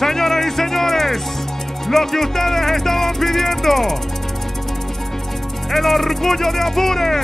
Señoras y señores, lo que ustedes estaban pidiendo. El orgullo de Apure.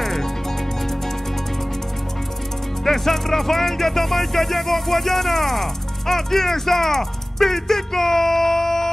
De San Rafael de Tamaica llegó a Guayana. Aquí está. Vitico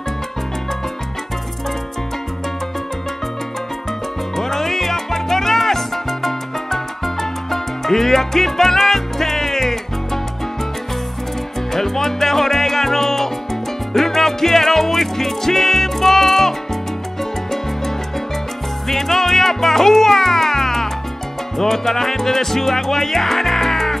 ¿Dónde está la gente de Ciudad Guayana?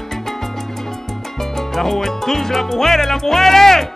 La juventud, las mujeres, las mujeres.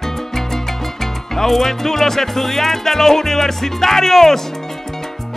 La juventud, los estudiantes, los universitarios.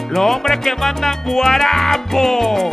Los hombres que mandan guarapo.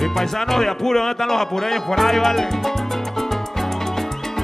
Mis paisanos de Apure, ¿dónde están los apureños por ahí, vale?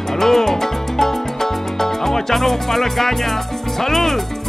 Salud. Vamos a echarnos un palo de caña. Salud.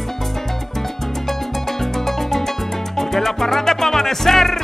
Porque la parranda es para amanecer.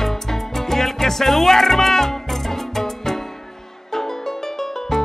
Y el que se duerma,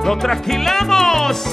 lo trasquilamos.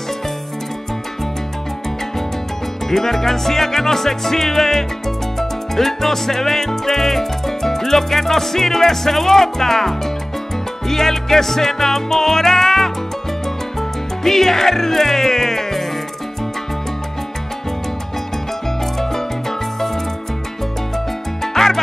Y mercancía que no se exhibe, no se vende. Lo que no sirve se bota. Y el que se enamora, pierde.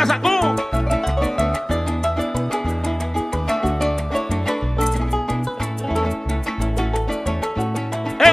En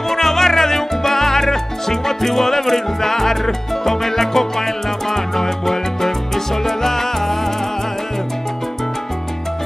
una barra de un bar, sin motivo de brindar, tomé la copa en la mano, envuelto en mi soledad.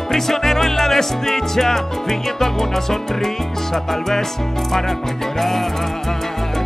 Prisionero en la desdicha, fingiendo alguna sonrisa, tal vez para no llorar.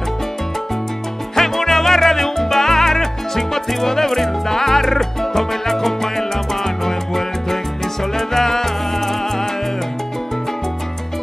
Sin motivo de brindar, tomé la copa en la mano, envuelto en mi soledad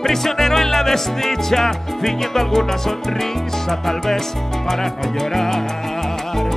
prisionero en la desdicha, fingiendo alguna sonrisa, tal vez para no llorar.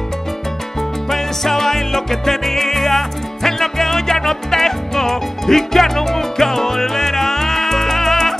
Pensaba en lo que tenía, en lo que hoy ya no tengo y que nunca volverá.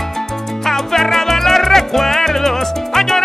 Aferrado a los recuerdos, añorando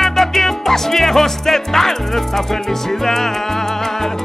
tiempos viejos de tanta felicidad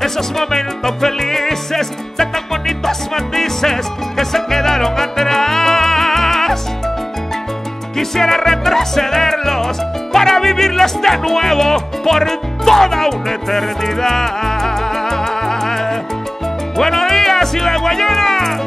esos momentos felices de tan bonitos matices que se quedaron atrás. Quisiera retrocederlos para vivirlos de nuevo por toda una eternidad. Buenos días, Ciudad Guayana.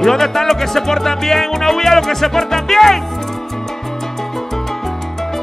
¿Y dónde están los que se portan bien? Una huya los que se portan bien.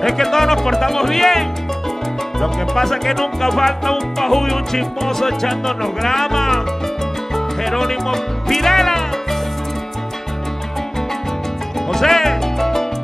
Es que todos nos portamos bien. Lo que pasa es que nunca falta un pajú y un chismoso echándonos grama. Jerónimo Pirela. José,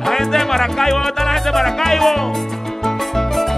la gente de Maracaibo, ¿dónde está la gente de Maracaibo?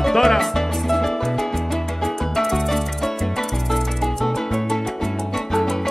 Doctora.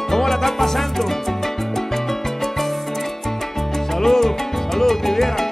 ¿Cómo la están pasando? Salud, salud, mi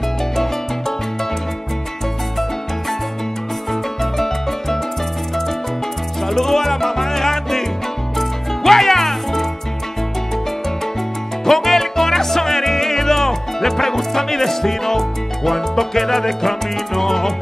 cuánto queda de camino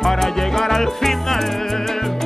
para llegar al final.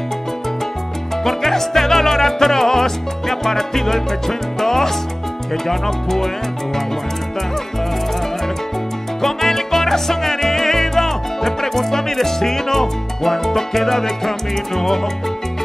Porque este dolor atroz me ha partido el pecho en dos, que ya no puedo aguantar. Con el corazón herido, le pregunto a mi destino cuánto queda de camino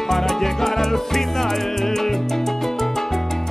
para llegar al final.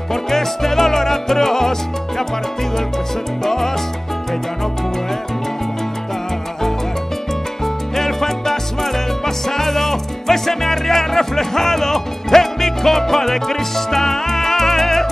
Porque este dolor atroz me ha partido el pecho en dos, hoy se me ha reflejado en mi copa de cristal.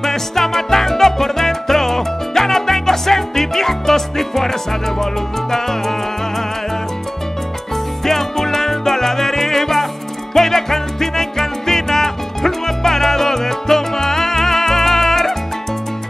Me está matando por dentro, ya no tengo sentimientos ni fuerza de voluntad. Deambulando a la deriva, voy de cantina en cantina, no he parado de tomar.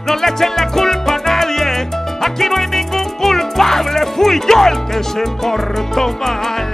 No le echen la culpa a nadie, aquí no hay ningún culpable, fui yo el que se portó mal.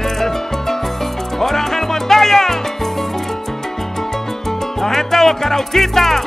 De Bocarauquita.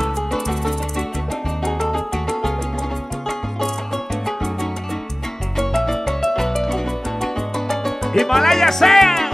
Himalaya sea,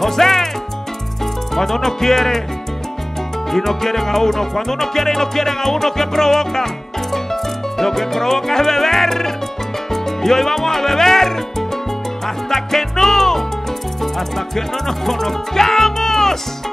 José, cuando uno quiere y no quieren a uno, cuando uno quiere y no quieren a uno, ¿qué provoca? Lo que provoca es beber. Y hoy vamos a beber hasta que no, hasta que no nos conozcamos.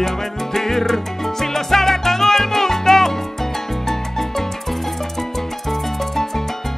Voy a mentir si lo sabe todo el mundo?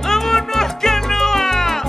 Vámonos que no va.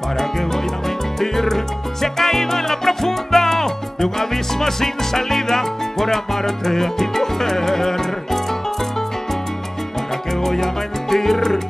¿Para qué voy a mentir? Se ha caído en lo profundo de un abismo sin salida por amarte a ti, mujer. ¿Para qué voy a mentir?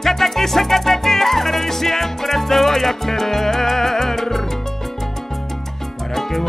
Que te quise, que te quiero y siempre te voy a querer.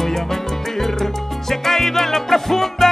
Voy a mentir? Se ha caído en lo profundo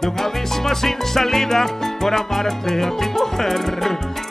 de un abismo sin salida por amarte a ti, mujer.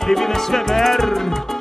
Mi vida es beber,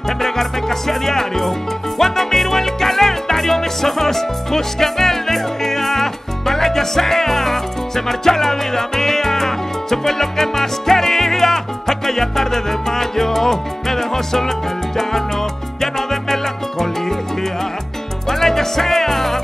embriagarme casi a diario. Cuando miro el calendario, mis ojos buscan el día. Mala ya sea, se marchó la vida mía. Se fue lo que más quería. Aquella tarde de mayo me dejó solo en el llano, lleno de melancolía. Mala ya sea,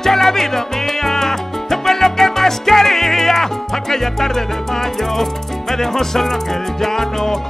marchó la vida mía. Se fue lo que más quería. Aquella tarde de mayo me dejó solo en el llano,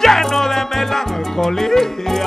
lleno de melancolía.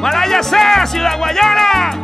Malaya sea, Ciudad Guayana.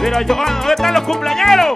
Mira, yo, ¿dónde están los cumpleaños?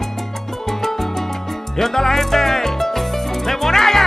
¿Y dónde está la gente de Moraga?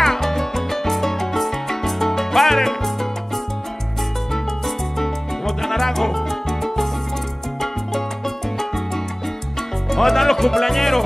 ¿Dónde están los cumpleaños?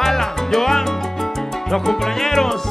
Ala, Joan, los cumpleaños.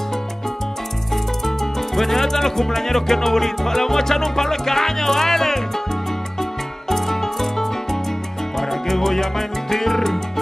Bueno, ¿dónde están los cumpleaños que no brindan? Le vamos a echar un palo de caña, vale. ¿Para qué voy a mentir?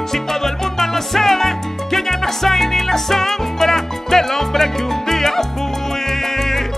Si todo el mundo lo sabe, que ya no soy ni la sombra del hombre que un día fui.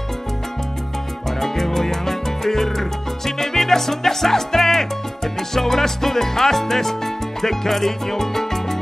¿Para qué voy a mentir? Si mi vida es un desastre, que mis obras tú dejaste de cariño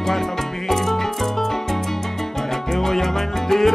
para mí. ¿Para qué voy a mentir?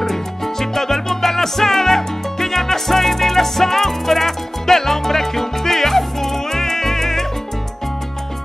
Si todo el mundo lo sabe, que ya no soy ni la sombra del hombre que un día fui.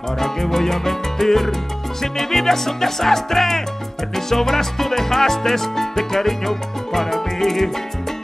¿Para qué voy a mentir? Si mi vida es un desastre, en mis obras tú dejaste de cariño para mí.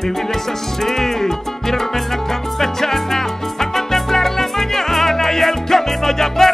Mi vida es así, tirarme en la campechana, a contemplar la mañana y el camino ya perdido.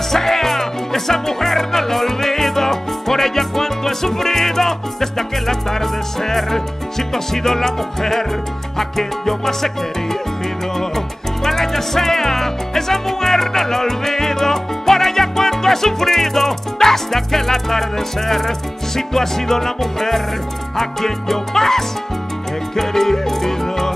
Ella sea, esa mujer no la olvido. Por ella cuánto he sufrido desde aquel atardecer. Si tú has sido la mujer a quien yo más he querido. Cual ella sea, esa mujer no la olvido. Por ella cuánto he sufrido desde aquel atardecer. Si tú has sido la mujer a quien yo más he querido.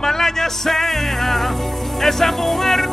Malaya sea, esa mujer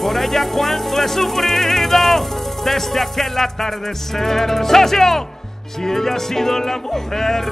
por ella cuánto he sufrido desde aquel atardecer. Socio, si ella ha sido la mujer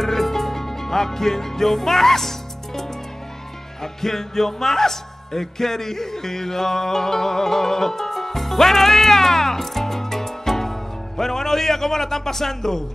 a quien yo más, a quien yo más he querido. Buenos días. Bueno, buenos días, ¿cómo la están pasando?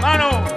Mano.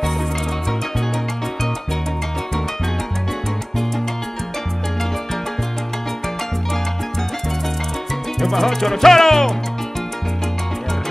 ¿Qué pasó, choro, choro?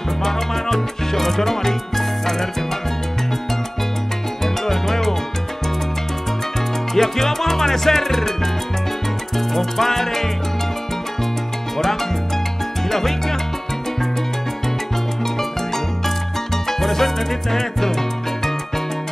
Hermano, mano, choro, choro, marín. Dale, hermano. De nuevo. Y aquí vamos a amanecer, compadre, por Ángel. ¿Y las viñas? eso entendiste esto.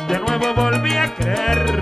De nuevo volví a creer.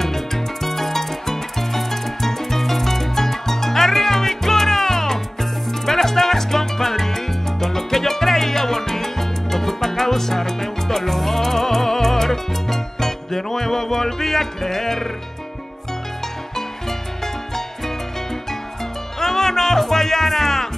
Volví a creer. Vámonos, Guayana,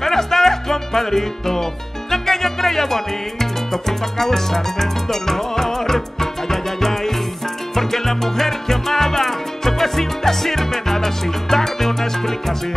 pero esta vez compadrito, lo que yo creía bonito fue para causarme un dolor. Ay, ay, ay, ay, porque la mujer que amaba se fue sin decirme nada, sin darme una explicación.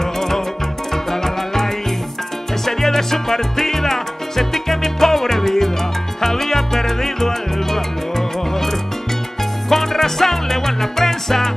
La, la, la, la, y ese día de su partida en la prensa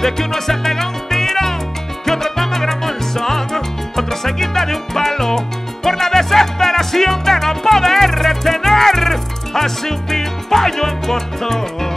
de que uno se pega un tiro, que otro toma gran bolsón, otro se quita de un palo por la desesperación de no poder retener así un pimpollo en botón.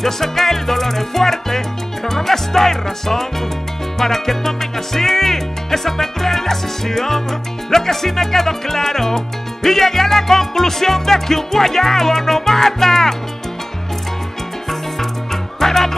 Yo sé que el dolor es fuerte, pero no les doy razón para que tomen así esa tan cruel decisión. Lo que sí me quedó claro y llegué a la conclusión de que un guayabo no mata.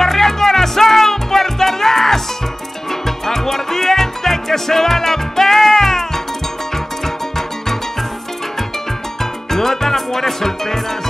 El corazón, Puerto Ordaz, aguardiente que se va la pea. ¿Y dónde están las mujeres solteras?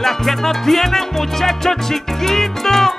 Las que no tienen muchachos chiquitos,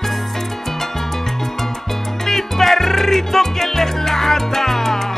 ni perrito que les lata.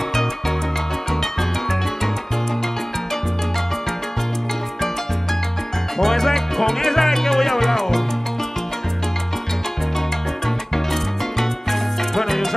Con esa, con esa de que voy a hablar hoy.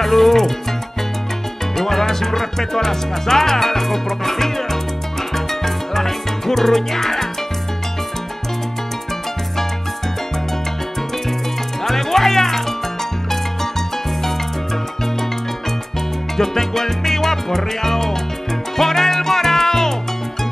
Bueno, y un saludo. Y bueno, darse un respeto a las casadas, a las comprometidas, a las encurruñadas. ¡Dale, guaya! Yo tengo el mío aporreado por el morado.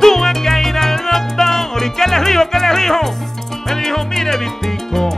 Tuve que ir al doctor. ¿Y qué les dijo? ¿Qué les dijo? Me dijo, mire, Vitico,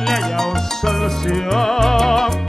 le haya solución.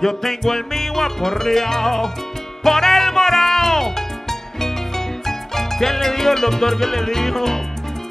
Yo tengo el mío aporreado por el morado. ¿Qué le dijo el doctor? ¿Qué le dijo?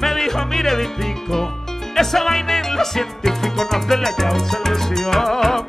Me dijo, mire, Vitico, esa vaina en lo científico no se le haya solución.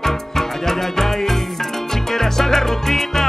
Ay, ay, ay, ay. Si quieres hacer la rutina,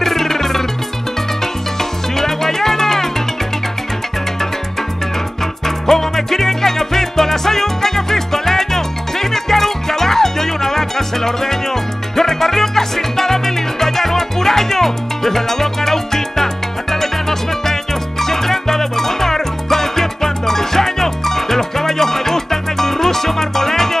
desde la boca arauquita hasta los llanos pequeños, siempre ando de buen humor, todo el tiempo ando risueño. De los caballos me gustan y rucio marmoleño.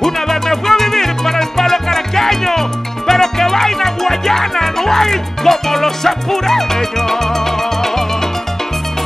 Una vez me fui a vivir para el palo caraqueño, pero que vaina guayana no hay como los apureños.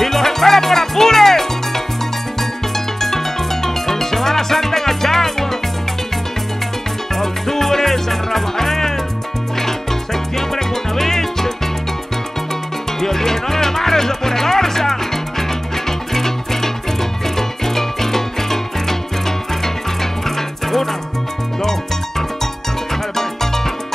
Y los espero por apure.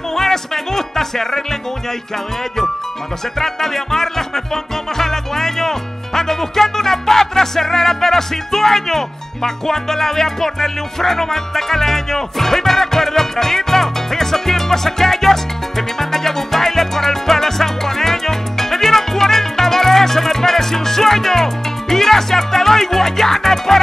Mujeres me gusta se arreglen uña y cabello. Cuando se trata de amarlas me pongo más halagüeño. Ando buscando una patra cerrera pero sin dueño. Pa' cuando la vea ponerle un freno mantecaleño. Hoy me recuerdo clarito en esos tiempos aquellos que mi mamá llevó un baile por el pueblo sanjuaneño. Me dieron 40 dólares, me parece un sueño. Y gracias te doy Guayana por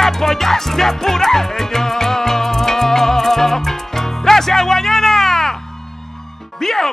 apoyar este apureño.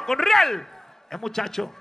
Con real. Es muchacho.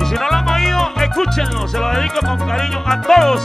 Y si no lo han oído, escúchenlo. Se lo dedico con cariño a todos.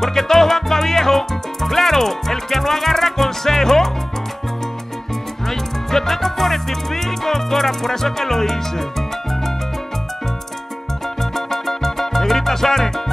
Porque todos van para viejo. Claro, el que no agarra consejo. Yo tengo cuarenta y pico, doctora, por eso es que lo hice. Negrita Suárez.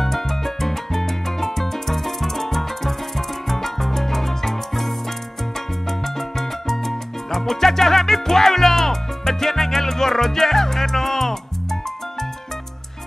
Muchachas de mi pueblo me tienen el gorro lleno.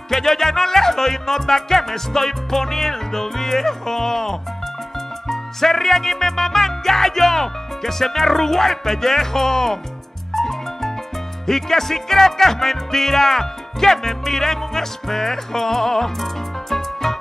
Que yo ya no les doy nota que me estoy poniendo viejo. Se ríen y me maman gallo, que se me arrugó el pellejo. Y que si creo que es mentira, que me mire en un espejo.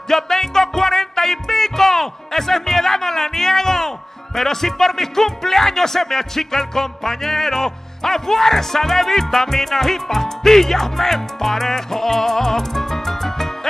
Yo tengo cuarenta y pico, esa es mi edad, no la niego. Pero si por mis cumpleaños se me achica el compañero, a fuerza de vitaminas y pastillas me emparejo.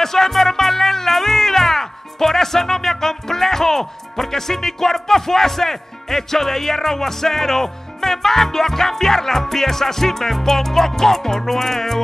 Eso es normal en la vida, por eso no me acomplejo. Porque si mi cuerpo fuese hecho de hierro o acero, me mando a cambiar las piezas y me pongo como nuevo.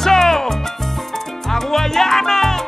Eso a Guayana.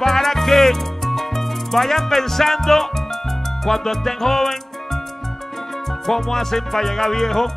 Para que vayan pensando cuando estén joven cómo hacen para llegar viejo,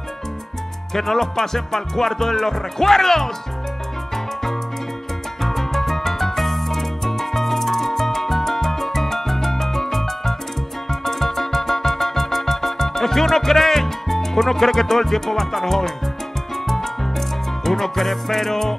que no los pasen para el cuarto de los recuerdos. Es que uno cree, uno cree que todo el tiempo va a estar joven. Uno cree, pero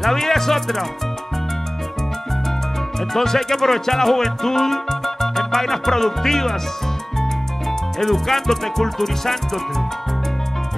la vida es otra. Entonces hay que aprovechar la juventud en vainas productivas, educándote, culturizándote,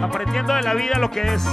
aprendiendo de la vida lo que es.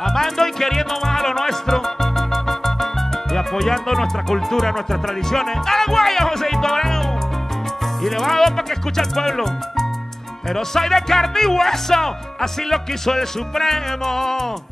Amando y queriendo más a lo nuestro apoyando nuestra cultura, nuestras tradiciones. ¡A la guaya, Joséito Abreu! Y le va a dar para que escuche al pueblo. Pero soy de carne y hueso, así lo quiso el Supremo.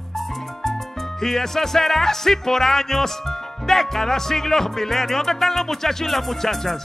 Y eso será así por años, décadas, siglos, milenios. ¿Dónde están los muchachos y las muchachas?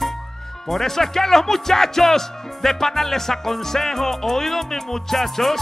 Por eso es que a los muchachos de pana les aconsejo, oído mis muchachos,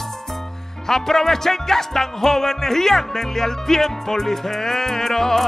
aprovechen que están jóvenes y andenle al tiempo ligero.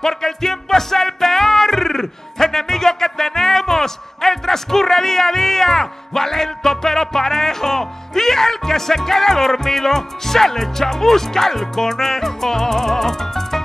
Porque el tiempo es el peor enemigo que tenemos. Él transcurre día a día, va lento pero parejo. Y el que se quede dormido se le echa a buscar el conejo.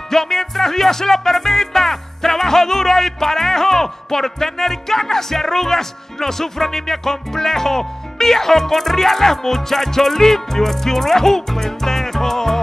Yo mientras Dios lo permita, trabajo duro y parejo. Por tener ganas y arrugas, no sufro ni me complejo. Viejo con reales, muchacho limpio, es que uno es un pendejo.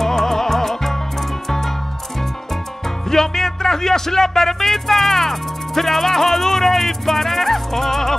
Yo mientras Dios lo permita, trabajo duro y parejo.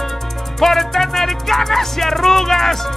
Por tener ganas y arrugas,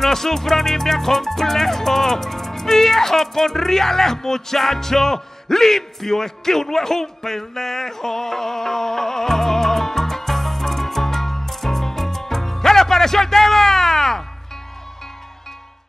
no sufro ni me complejo. Viejo con reales, muchacho limpio es que uno es un pendejo. ¿Qué les pareció el tema?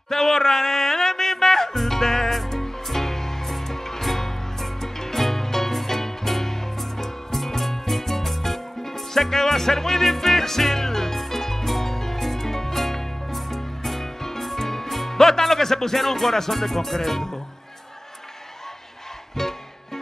Te borraré de mi mente. Sé que va a ser muy difícil. ¿Dónde están los que se pusieron un corazón de concreto?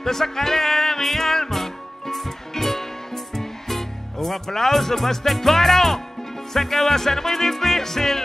te sacaré de mi alma. Un aplauso para este coro. Sé que va a ser muy difícil.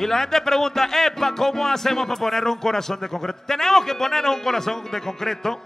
Y la gente pregunta, Epa, ¿cómo hacemos para poner un corazón de concreto? Tenemos que poner un corazón de concreto.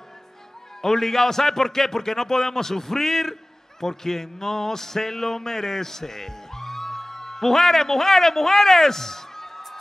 Obligado. ¿Sabe por qué? Porque no podemos sufrir por quien no se lo merece. Mujeres, mujeres, mujeres.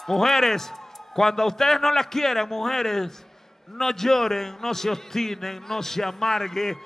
Mujeres, cuando ustedes no las quieran, mujeres, no lloren, no se obstinen, no se amarguen.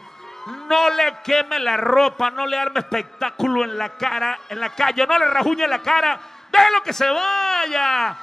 No le queme la ropa, no le arme espectáculo en la cara, en la calle, no le rajuñe la cara. Déjelo que se vaya.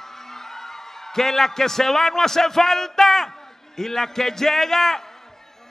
Que la que se va no hace falta y la que llega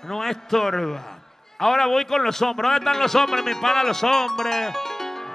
no estorba. Ahora voy con los hombres. ¿Dónde están los hombres, mi pana? Los hombres.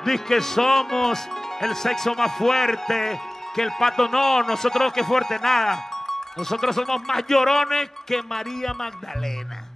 Dice que somos el sexo más fuerte, que el pato no, nosotros que fuerte nada. Nosotros somos más llorones que María Magdalena.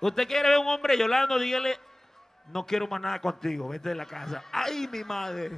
Usted quiere ver un hombre llorando, dígale, no quiero más nada contigo, vete de la casa. Ay, mi madre.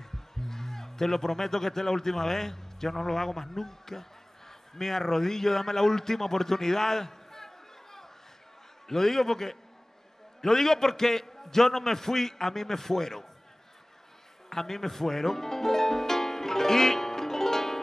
Te lo prometo que esta es la última vez. Yo no lo hago más nunca. Me arrodillo, dame la última oportunidad. Lo digo porque, lo digo porque yo no me fui, a mí me fueron. A mí me fueron. Y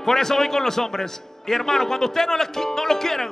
por eso voy con los hombres. Y hermano, cuando usted no, no lo quieran,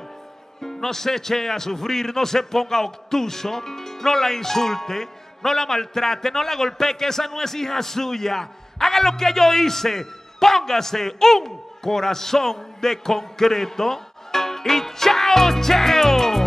no se eche a sufrir, no se ponga obtuso, no la insulte, no la maltrate, no la golpee, que esa no es hija suya. Haga lo que yo hice. Póngase un corazón de concreto y chao, chao.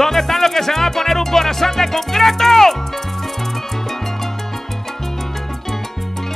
¿Dónde están los que se van a poner un corazón de concreto?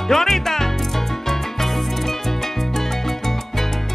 Jonita.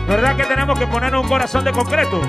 ¿Verdad que tenemos que poner un corazón de concreto?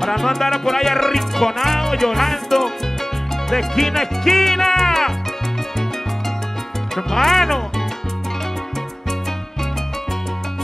Para no andar por ahí arrinconado, llorando, de esquina a esquina. Hermano,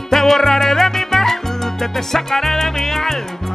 te borraré de mi mente, te sacaré de mi alma.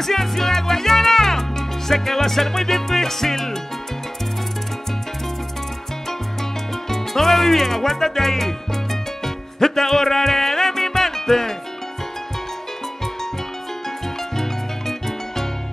Gracias, Ciudad Guayana. Sé que va a ser muy difícil. No me vi bien, aguántate ahí. Te borraré de mi mente.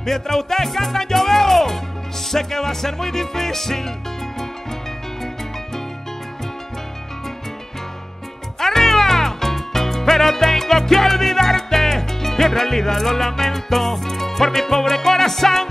Mientras ustedes cantan, yo veo. Sé que va a ser muy difícil. ¡Arriba! Pero tengo que olvidarte. Y en realidad lo lamento por mi pobre corazón.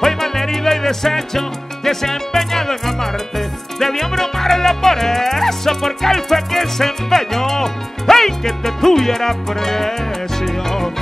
Hoy mal herido y deshecho, desempeñado en amarte. Debí abrumarlo por eso, porque él fue quien se empeñó. ¡Ay, que te tuviera precio!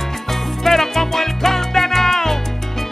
Pero como el condenado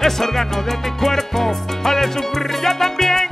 es órgano de mi cuerpo, al sufrir yo también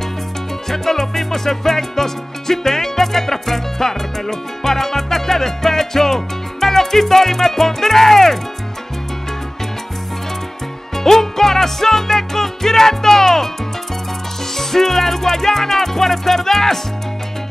siento los mismos efectos. Si tengo que trasplantármelo para matarte despecho, me lo quito y me pondré un corazón de concreto. Ciudad Guayana, Puerto Ordaz,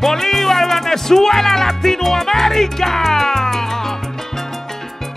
Bolívar, Venezuela, Latinoamérica.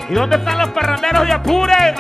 ¿Y dónde están los parranderos de Apure?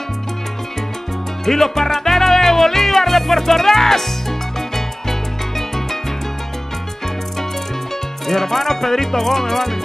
Y los parranderos de Bolívar, de Puerto Ordaz. Mi hermano Pedrito Gómez, vale.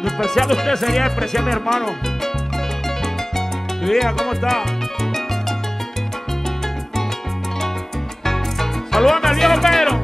Mi especial usted sería especial mi hermano. Vieja, ¿cómo está? Saludame al viejo Pedro.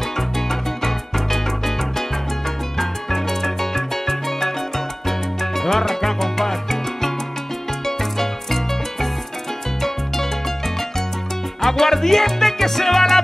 Me va a arrancar, compadre. Aguardiente que se va a la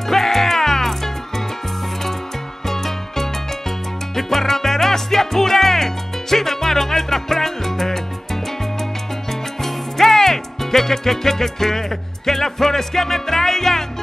¿Qué? ¿Qué, qué, qué, qué, qué, qué? Que las flores que me traigan.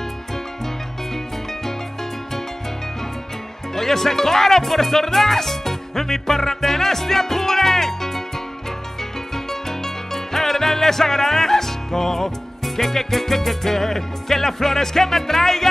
Oye, ese coro por sordas. Mi parranderas de apure. De verdad les agradezco. Que, que, que, que, que, que, que las flores que me traigan.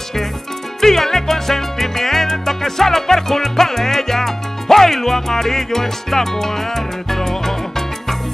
Juzguen. Díganle con sentimiento que solo por culpa de ella, hoy lo amarillo está muerto.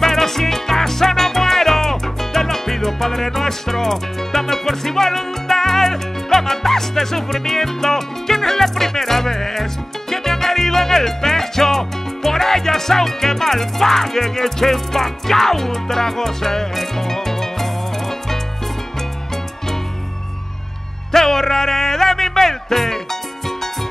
Pero si en casa no muero, te lo pido, Padre nuestro, dame fuerza y voluntad. Lo mataste sufrimiento, que es la primera vez que me han herido en el pecho. Por ellas, aunque mal paguen, echen pa' acá un trago seco.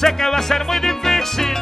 Sé que va a ser muy difícil.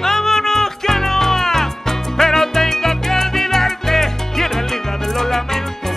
Vámonos que no va. Pero tengo que olvidarte. Y en realidad lo lamento.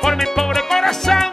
Por mi pobre corazón.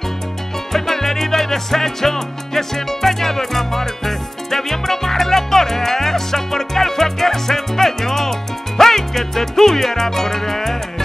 Estoy mal herido y deshecho. Que se ha empeñado en amarte. Debí embromarlo por eso. Porque él fue quien se empeñó. ¡Ay, que te tuviera precio! Pero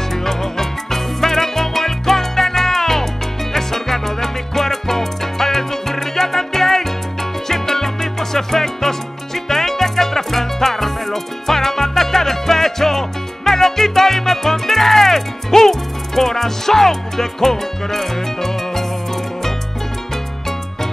corazón de concreto.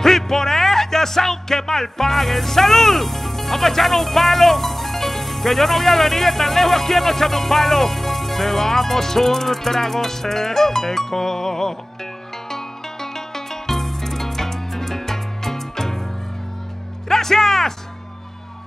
Y por ellas, aunque mal paguen, ¡salud! Vamos a echar un palo. Que yo no voy a venir tan lejos aquí a echarme un palo. Bebamos un trago seco. Gracias.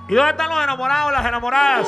¿Y dónde están los enamorados, las enamoradas?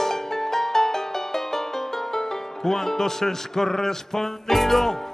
Cuando se es correspondido,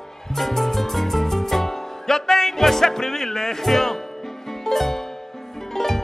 yo tengo ese privilegio.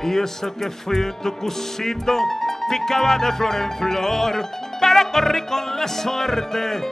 Y eso que fui en tu cusito, picaba de flor en flor, pero corrí con la suerte.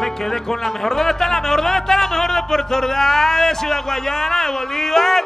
Me quedé con la mejor. ¿Dónde está la mejor? ¿Dónde está la mejor de Puerto Ordaz, de Ciudad Guayana, de Bolívar?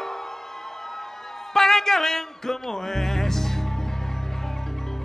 Para que vean cómo es.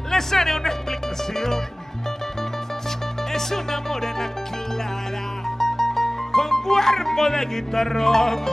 Les haré una explicación. Es una morena clara, con cuerpo de guitarrón,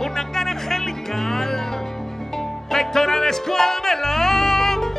una cara angelical, pectorales cual melón,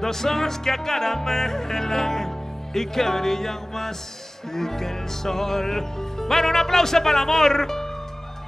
dos ojos que acaramelan y que brillan más que el sol. Bueno, un aplauso para el amor.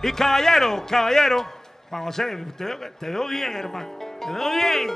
Y caballero, caballero, Juan José, te veo, te veo bien, hermano. Te veo bien.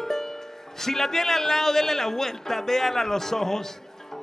Si la tiene al lado, dele la vuelta, véala a los ojos.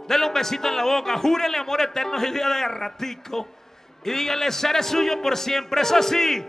Dele un besito en la boca, júrele amor eterno y día de ratico. Y dígale, seré suyo por siempre. Eso sí,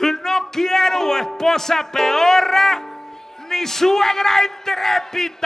no quiero esposa peorra ni suegra intrépida.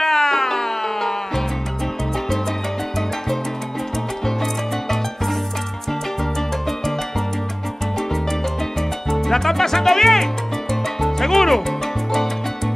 ¿La están pasando bien? ¿Seguro?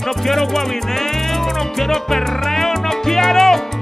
No quiero guabineo, no quiero perreo, no quiero.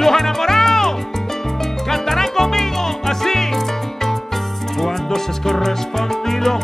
los enamorados cantarán conmigo así. Cuando se es correspondido,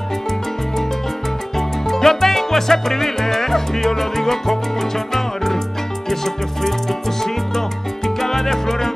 yo tengo ese privilegio, y yo lo digo con mucho honor, que eso que fui tu cocino, picaba de flores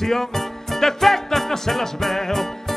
Defectos no se los veo,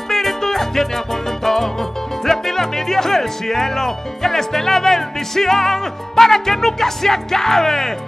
virtudes tiene a montón. Le pido a mi Dios del cielo que les dé la bendición para que nunca se acabe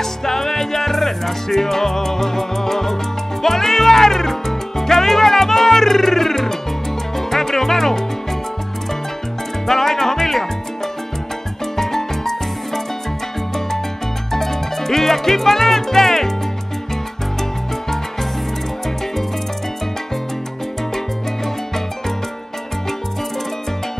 esta bella relación.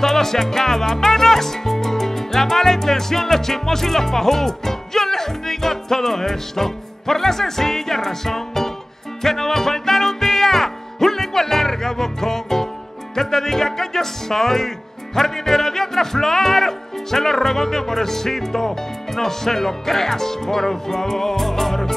Todo se acaba, menos la mala intención, los chismos y los pajú. Yo les digo todo esto por la sencilla razón que no va a faltar un día un lengua larga bocón que te diga que yo soy jardinero de otra flor. Se lo ruego mi amorcito, no se lo creas, por favor.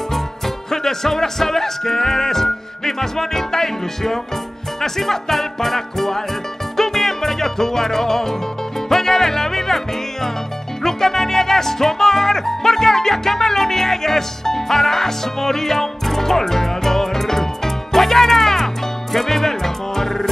De sobra sabes que eres mi más bonita ilusión. Nacimos tal para cual, tu varón. Dueña de la vida mía, nunca me niegues tu amor, porque el día que me lo niegues, harás morir a un goleador. Guayana, que vive el amor,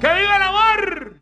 que vive el amor.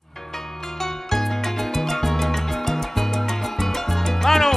Mano.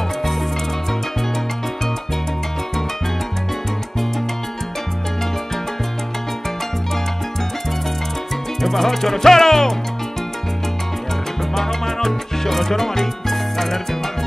¿Qué pasó, choro, choro? Hermano, mano, choro, choro, marín. Dale, hermano.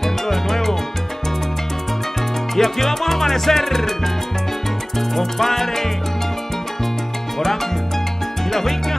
De nuevo. Y aquí vamos a amanecer, compadre, por Ángel. ¿Y la finca?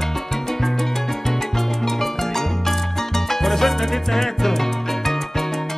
Por eso entendiste esto.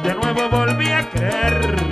De nuevo volví a creer.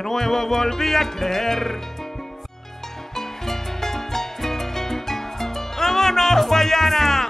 De nuevo volví a creer. ¡Vámonos, Guayana!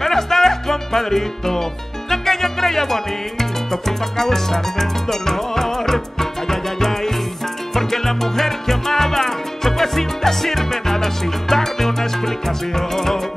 Pero esta vez, compadrito, lo que yo creía bonito fue para causarme un dolor. Ay, ay, ay, ay. Porque la mujer que amaba se fue sin decirme nada, sin darme una explicación.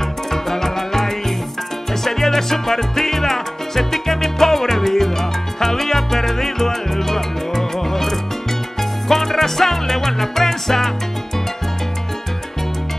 La, la, la, la, y ese día de su partida sentí que mi pobre vida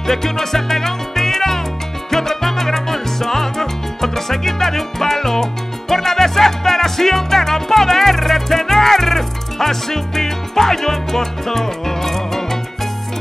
de que uno se pega un tiro, que otro toma gran monzón, otro se quita de un palo por la desesperación de no poder retener a su pimpollo en botón.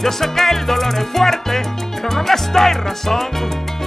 Yo sé que el dolor es fuerte, pero no les doy razón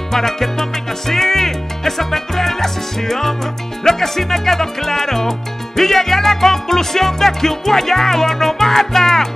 para que tomen así esa tan cruel decisión. Lo que sí me quedó claro y llegué a la conclusión de que un guayabo no mata.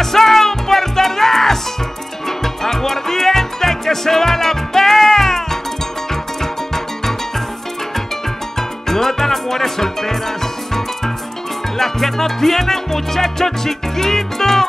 Corazón, Puerto Ordaz, aguardiente que se va a la pea. ¿Y ¿Dónde están las mujeres solteras? Las que no tienen muchachos chiquitos,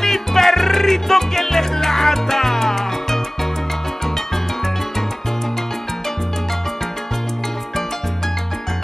ni perrito que les lata.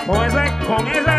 Con esa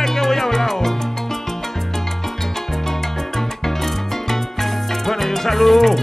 Y un saludo.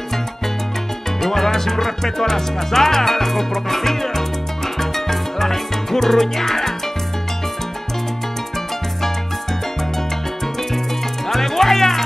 Y un respeto a las casadas, a las comprometidas, a las encurruñadas. Dale, guaya.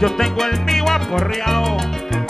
Yo tengo el mío aporreado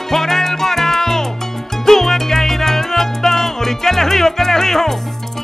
por el morado. Tuve que ir al doctor. ¿Y qué les dijo? ¿Qué les dijo?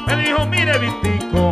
Me dijo, mire, Vitico,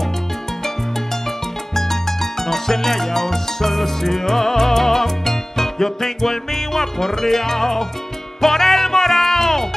se le haya solución. Yo tengo el mío aporreado por el morado.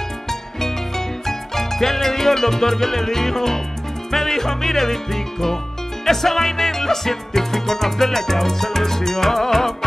¿Qué le dijo el doctor? ¿Qué le dijo? Me dijo, mire, Vitico, esa vaina en los científicos no se le haya solución.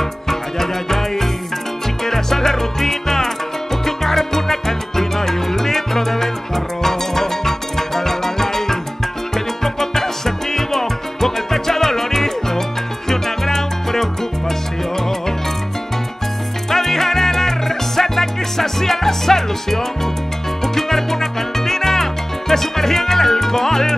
Ay, ay, ay, ay. Si quieres hacer rutina, busque un arco, una cantina y un litro de ventarrón.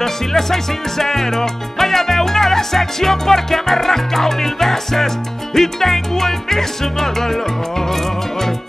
Pero si le soy sincero, vaya de una decepción porque me he rascado mil veces y tengo el mismo dolor.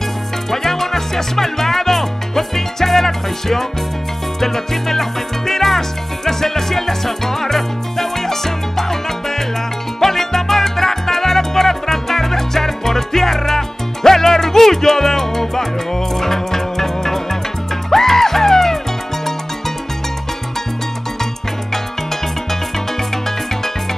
Guayabo no seas malvado, con pinche de la traición, de los chismes, las mentiras,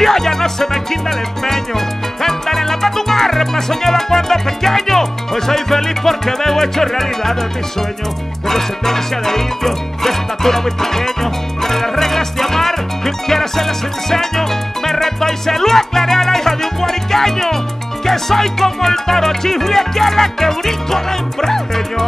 criolla no se me quita el empeño. Cantar en la patumar me soñaba cuando pequeño. Hoy soy feliz porque veo hecho realidad de mi sueño. De descendencia de indio, de estatura muy pequeño. Pero las reglas de amar, quien quiera se las enseño. Me reto y se lo aclaré a la hija de un guariqueño. Que soy como el toro chifle aquí a la que brinco de empreño.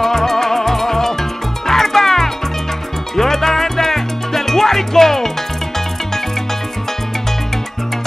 ¡Arma! Y ahora está la gente del Guárico.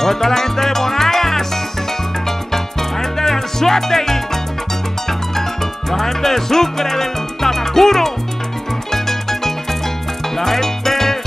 ¿Dónde está la gente de Monagas? La gente de Anzuategui. La gente de Sucre, del Tamacuro. La gente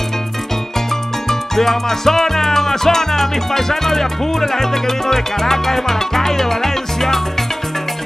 de Amazonas, Amazonas, mis paisanos de Apure, la gente que vino de Caracas, de Maracay, de Valencia.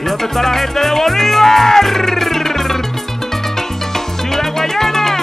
¿Y dónde está la gente de Bolívar? Ciudad Guayana.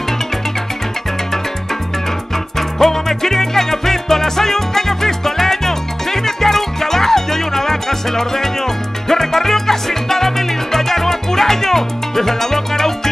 Como me crié en Caño Fístola, soy un caño la ordeño. Yo recorrí casi todo mi lindo llano apuraño. Desde la boca arauquita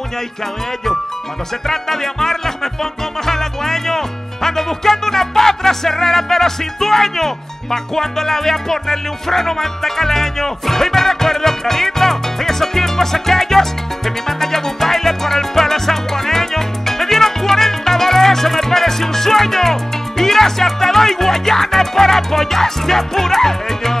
arreglen uñas y cabello. Cuando se trata de amarlas me pongo más halagüeño. Ando buscando una patra casa herrera, pero sin dueño. Pa' cuando la vea ponerle un freno mantecaleño. Hoy me recuerdo clarito en esos tiempos aquellos que mi manda llevó un baile por el pelo sanjuaneño. Me dieron 40 bolas, eso me parece un sueño. Y gracias te doy Guayana por apoyar este apureño.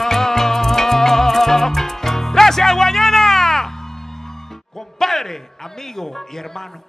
Amigo y hermano.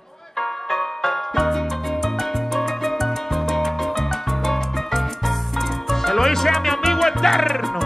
Se lo hice a mi amigo eterno,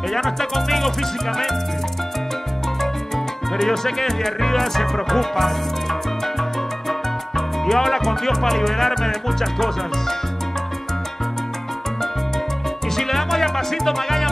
que ya no está conmigo físicamente, pero yo sé que desde arriba se preocupa y habla con Dios para liberarme de muchas cosas. Y si le damos ya pasito Magaña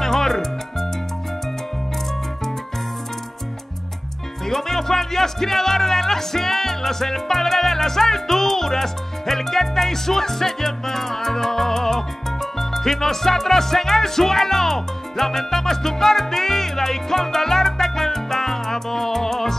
Digo mío fue el Dios creador de los cielos, el Padre de las alturas, el que te hizo ese llamado. Y nosotros en el suelo lamentamos tu partida y con dolor te cantamos.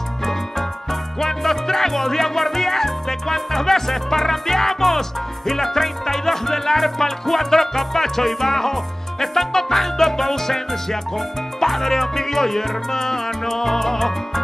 Cuántos tragos de aguardiente, cuántas veces parrandeamos y las 32 del arpa, el 4 capacho y bajo están notando tu ausencia, compadre, amigo y hermano.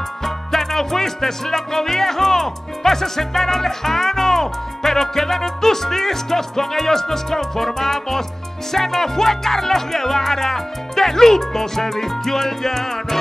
No fuiste, loco viejo, vas a sentar lejano, pero quedaron tus discos, con ellos nos conformamos. Se nos fue Carlos Guevara, de luto se vistió el llano.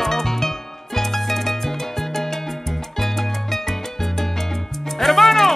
Hermano,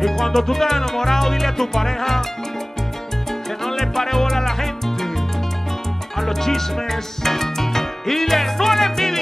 y cuando tú estás enamorado, dile a tu pareja que no le pare bola a la gente, a los chismes, y dile, no le.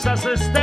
Cortando diosas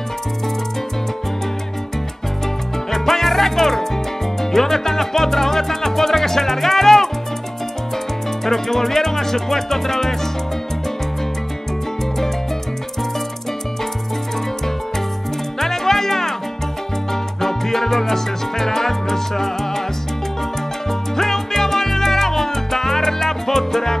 las esperanzas de un día volver a montar la potra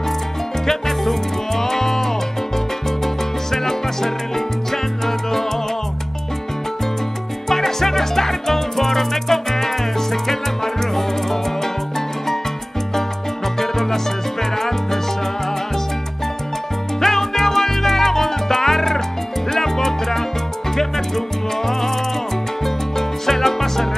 que me tumbó. Se la pasa relinchando. Parece no estar conforme con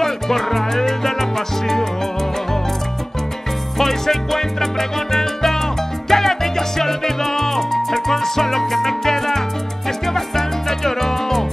al corral de la pasión. Hoy se encuentra pregonando que la niña se olvidó. El consuelo que me queda es que bastante lloró.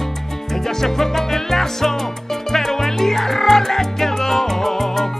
Ella se fue con el lazo, pero el hierro le quedó.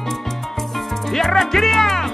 ¡Hierro cría!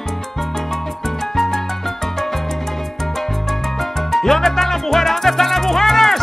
¿Y dónde están las mujeres? ¿Dónde están las mujeres?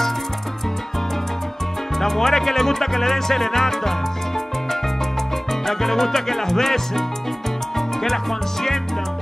Las mujeres que les gusta que le den serenatas gusta que las besen, que las consientan.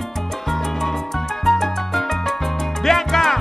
Bianca,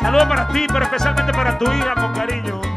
saludos para ti, pero especialmente para tu hija con cariño.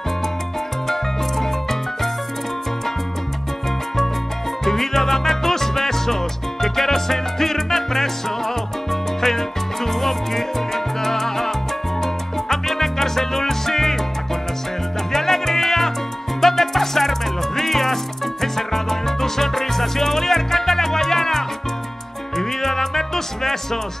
Besos.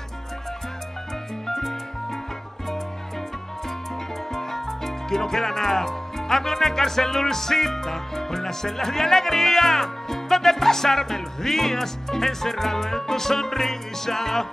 No queda nada. Hazme una cárcel dulcita con las celdas de alegría, donde pasarme los días encerrado en tu sonrisa.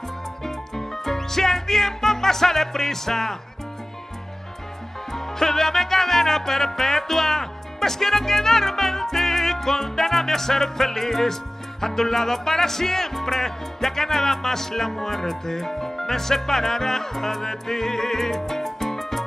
Si el tiempo pasa deprisa, dame cadena perpetua, pues quiero quedarme en ti, condename a ser feliz a tu lado para siempre, ya que nada más la muerte me separará de ti.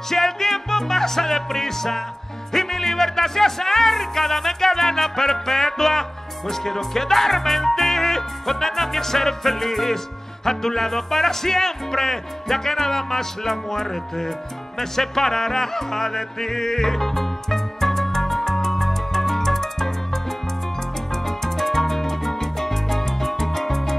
Si el tiempo pasa deprisa y mi libertad se acerca, dame cadena perpetua, pues quiero quedarme en ti, condename a ser feliz a tu lado para siempre, ya que nada más la muerte me separará de ti.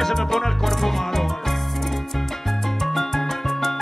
Se me pone el cuerpo malo.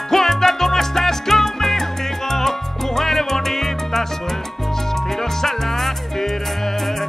Cuando tú no estás conmigo, mujer bonita, suelto suspiros al aire.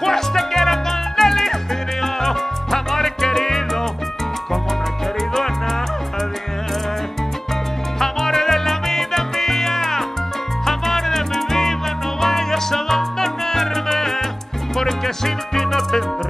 Pues te quiero con delirio, amor querido, como no he querido a nadie. Amor de la vida mía, amor de mi vida, no vayas a abandonarme, porque sin ti no tendré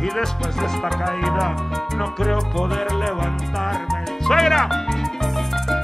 y después de esta caída no creo poder levantarme. Suegra,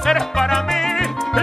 eres para mí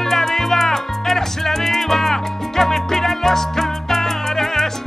la diva, eres la diva que me inspira en los cantares.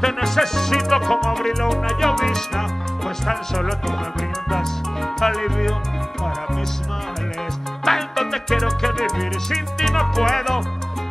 Te necesito como abril a una llovizna, pues tan solo tú me brindas alivio para mis males. Tanto te quiero que vivir sin ti no puedo.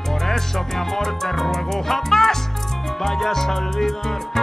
Por eso, mi amor, te ruego jamás vayas a olvidarme.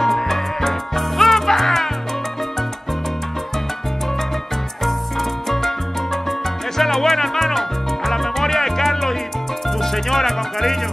Señora con cariño.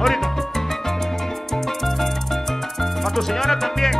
Ahorita. A tu señora también.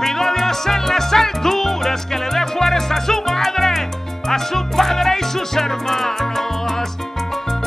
Pido a Dios en las alturas que le dé fuerza a su madre, a su padre y sus hermanos,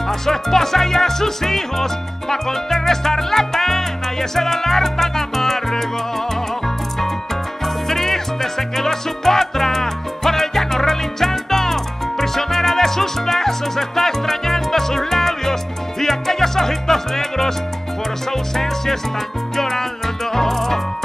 a su esposa y a sus hijos, para contrarrestar la pena y ese dolor tan amargo. Triste se quedó su potra, por el llano relinchando, prisionera de sus besos, está extrañando sus labios y aquellos ojitos negros por su ausencia están llorando.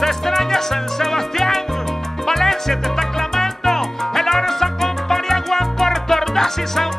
Te extraña San Sebastián, Valencia te está clamando, el Orza con Pariagua, Puerto Ordaz y San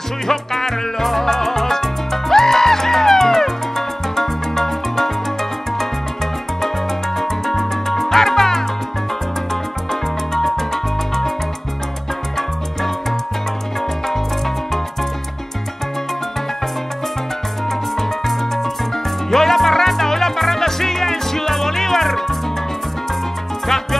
su hijo Carlos.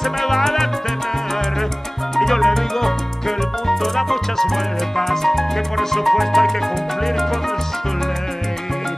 Se me va a detener. Y yo le digo que el mundo da muchas vueltas. Que por supuesto hay que cumplir con su ley.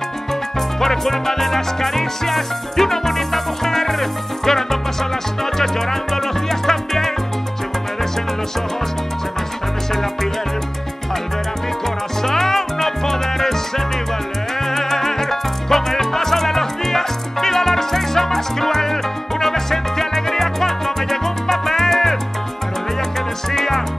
Por culpa de las caricias de una bonita mujer. Llorando paso las noches, llorando los días también. Se me humedecen los ojos, se me estremece la piel. Al ver a mi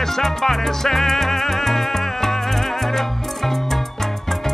desaparecer.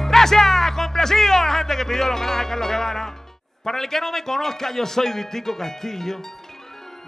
Gracias, complacido a la gente que pidió el homenaje a Carlos Guevara. Para el que no me conozca, yo soy Vitico Castillo.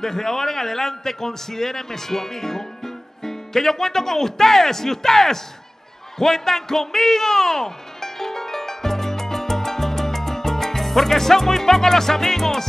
Desde ahora en adelante, considérenme su amigo. Que yo cuento con ustedes y ustedes cuentan conmigo. Porque son muy pocos los amigos.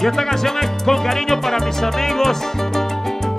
Y esta canción es con cariño para mis amigos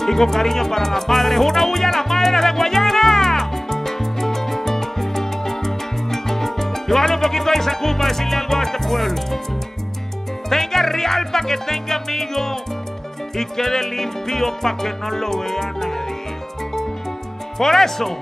y con cariño para las madres. Una huya a las madres de Guayana. Y vale un poquito ahí Sacú para decirle algo a este pueblo. Tenga real para que tenga amigo y quede limpio para que no lo vea nadie. Por eso,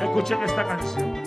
escuchen esta canción.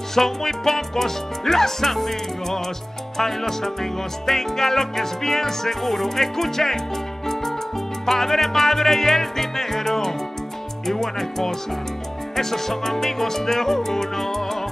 Son muy pocos los amigos. Ay, los amigos, tenga lo que es bien seguro. Escuchen. Padre, madre y el dinero. Y buena esposa. Esos son amigos de uno.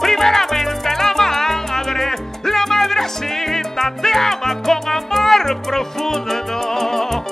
Primeramente la madre, la madrecita te ama con amor profundo,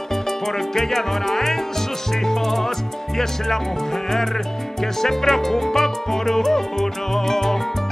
porque ella adora en sus hijos y es la mujer que se preocupa por uno.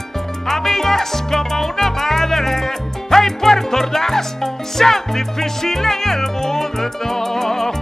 Amigos como una madre, hay Puerto Ordaz, sean difíciles en el mundo.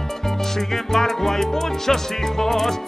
Sin embargo, hay muchos hijos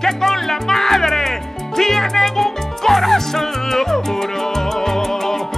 que con la madre tienen un corazón duro.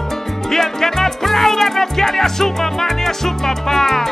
Y el que no aplauda no quiere a su mamá ni a su papá.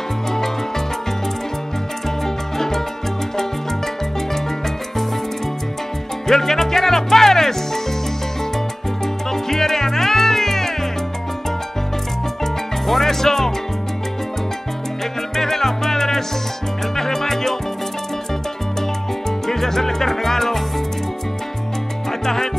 Y el que no quiere a los padres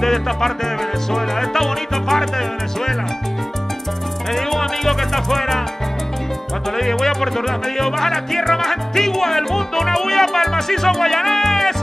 de esta parte de Venezuela, de esta bonita parte de Venezuela. Me dijo un amigo que está afuera, cuando le dije voy a Puerto Ordaz, me dijo, vas a la tierra más antigua del mundo, una bulla para el macizo guayanés,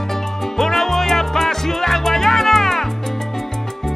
una bulla para Ciudad Guayana.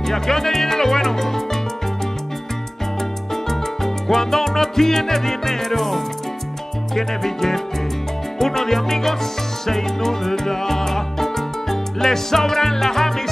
Y aquí donde viene lo bueno. Cuando uno tiene dinero, tiene billete, uno de amigos se inunda. Le sobran las amistades,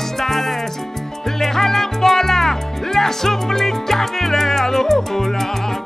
le jalan bola, le suplican y le adulan.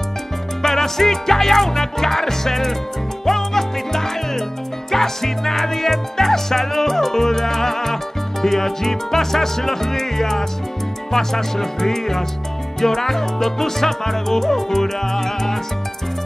Pero si que haya una cárcel o un hospital, casi nadie te saluda. Y allí pasas los días, pasas los días llorando tus amarguras,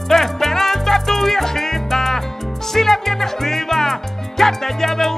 esperando a tu viejita, si la tienes viva, que te lleve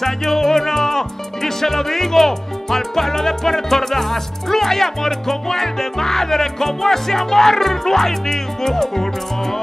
desayuno. Y se lo digo al pueblo de Puerto Ordaz, no hay amor como el de madre, como ese amor no hay ninguno.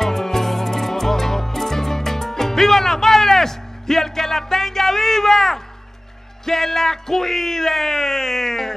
¡Viva las madres! Y el que la tenga viva, que la cuide.